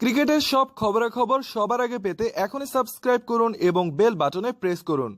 ক্রিকেটের সব খবরাখবর সবার আগে পেতে এখনই সাবস্ক্রাইব করুন এবং বেল বাটনে প্রেস করুন।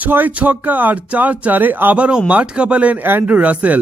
ছয় ছক্কা আর চার চারে আবারও মাঠ কাঁপালেন অ্যান্ড্রু রাসেল।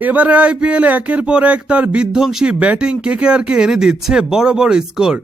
এবারে আইপিএলে একের পর এক তার বিধ্বংসী ব্যাটিং কেকেআরকে এনে দিচ্ছে বড় বড় স্কোর।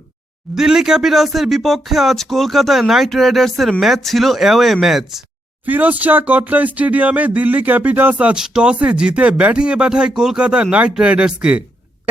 দিল্লি ক্যাপিটালসের বিপক্ষে আজ কলকাতায় নাইট রাইডার্সের ম্যাচ ছিল অ্যাওয়ে ম্যাচ। ফিরোজ শাহ কটলা স্টেডিয়ামে দিল্লি ক্যাপিটালস আজ টসে জিতে ব্যাটিংয়ে পাঠায় কলকাতা নাইট রাইডার্সকে।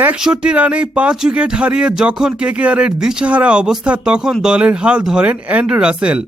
একষট্টি রানেই পাঁচ উইকেট হারিয়ে যখন কেকেআরের দিশাহারা অবস্থা, তখন দলের হাল ধরেন অ্যান্ড্রু রাসেল।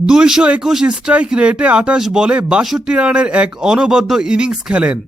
দুইশো একুশ স্ট্রাইক রেটে আটাশ বলে বাষট্টি রানের এক অনবদ্য ইনিংস খেলেন।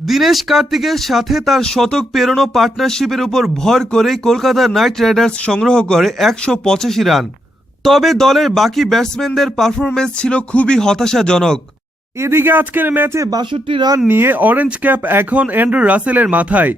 দীনেশ কার্তিকের সাথে তার শতক পেরোনো পার্টনারশিপের উপর ভর করেই কলকাতা নাইট রাইডার্স সংগ্রহ করে একশো পঁচাশি রান। তবে দলের বাকি ব্যাটসম্যানদের পারফরমেন্স ছিল খুবই হতাশাজনক। এদিকে আজকের ম্যাচে বাষট্টি রান নিয়ে অরেঞ্জ ক্যাপ এখন অ্যান্ড্রু রাসেলের মাথায়।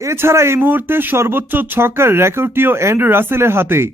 এছাড়া এই মুহূর্তে সর্বোচ্চ ছক্কার রেকর্ডটিও অ্যান্ড্রু রাসেলের হাতেই।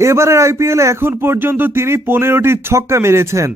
এবারের আইপিএলে এখন পর্যন্ত তিনি পনেরোটি ছক্কা মেরেছেন।